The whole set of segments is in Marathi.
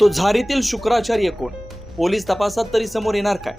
तो झारीतील शुक्राचार्य कोण? पोलीस तपासात तरी समोर येणार काय?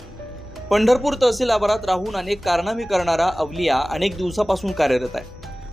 पंढरपूर तहसील आवारात राहून अनेक कारनामी करणारा अवलिया अनेक दिवसापासून कार्यरत आहे.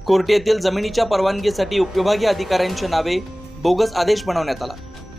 कोर्ट येथील जमिनीच्या परवानगीसाठी उपविभागीय अधिकाऱ्यांच्या नावे बोगस आदेश बनवण्यात आला.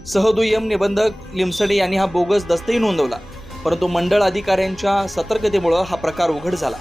सहदुय्यम निबंधक लिमसडे यांनी हा बोगस दस्तही नोंदवला परंतु मंडळ अधिकाऱ्यांच्या सतर्कतेमुळं हा प्रकार उघड झाला.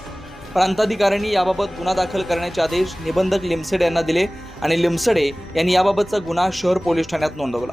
प्रांताधिकाऱ्यांनी याबाबत गुन्हा दाखल करण्याचे आदेश निबंधक लिमसडे यांना दिले आणि लिमसडे यांनी याबाबतचा गुन्हा शहर पोलीस ठाण्यात नोंदवला.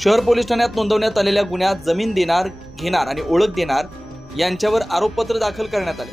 शहर पोलीस ठाण्यात नोंदवण्यात आलेल्या गुन्ह्यात जमीन देणार घेणार आणि ओळख देणार यांच्यावर आरोपपत्र दाखल करण्यात आले.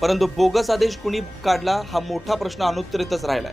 परंतु बोगस आदेश कुणी काढला हा मोठा प्रश्न अनुत्तरितच राहिलाय.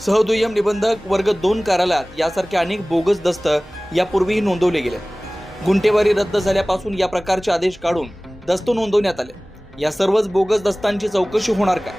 सहदुय्यम निबंधक वर्ग दोन कार्यालयात यासारखे अनेक बोगस दस्त यापूर्वीही नोंदवले गेले. गुंटेवारी रद्द झाल्यापासून या प्रकारचे आदेश काढून दस्त नोंदवण्यात आले. या सर्वच बोगस दस्तांची चौकशी होणार काय?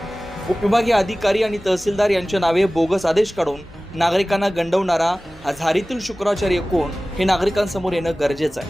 उपविभागीय अधिकारी आणि तहसीलदार यांच्या नावे बोगस आदेश काढून नागरिकांना गंडवणारा हा झारीतील शुक्राचार्य कोण हे नागरिकांसमोर येणं गरजेचं आहे.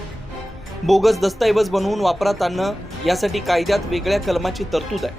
बोगस दस्तऐवज बनवून वापरात आणणं यासाठी कायद्यात वेगळ्या कलमाची तरतूद आहे.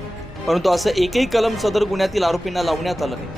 परंतु असं एकही कलम सदर गुन्ह्यातील आरोपींना लावण्यात आलं नाही.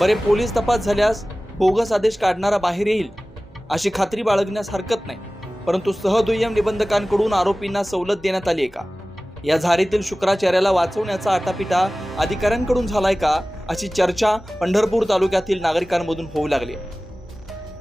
बरे पोलीस तपास झाल्यास बोगस आदेश काढणारा बाहेर येईल अशी खात्री बाळगण्यास हरकत नाही. परंतु सहदुय्यम निबंधकांकडून आरोपींना सवलत देण्यात आली आहे का? या झारीतील शुक्राचार्याला वाचवण्याचा आटापिटा अधिकाऱ्यांकडून झालाय का? अशी चर्चा पंढरपूर तालुक्यातील नागरिकांमधून होऊ लागली.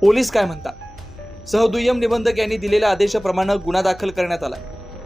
पोलीस काय म्हणतात? सहदुय्यम निबंधक यांनी दिलेल्या आदेशाप्रमाणे गुन्हा दाखल करण्यात आला.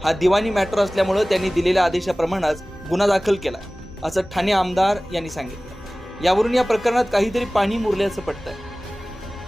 हा दिवाणी मॅटर असल्यामुळे त्यांनी दिलेल्या आदेशाप्रमाणेच गुन्हा दाखल केला असं ठाणे आमदार यांनी सांगितलं. यावरून या प्रकरणात काहीतरी पाणी मुरल्याचं पटतंय.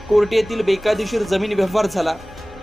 कोर्ट येथील बेकायदेशीर जमीन व्यवहार झाला.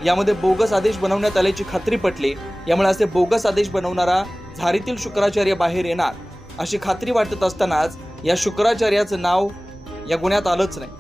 यामध्ये बोगस आदेश बनवण्यात आल्याची खात्री पटली. यामुळे असे बोगस आदेश बनवणारा झारीतील शुक्राचार्य बाहेर येणार अशी खात्री वाटत असतानाच या शुक्राचार्याचं नाव या गुन्ह्यात आलंच नाही.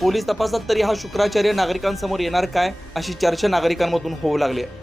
पोलीस तपासात तरी हा शुक्राचार्य नागरिकांसमोर येणार काय अशी चर्चा नागरिकांमधून होऊ लागली आहे.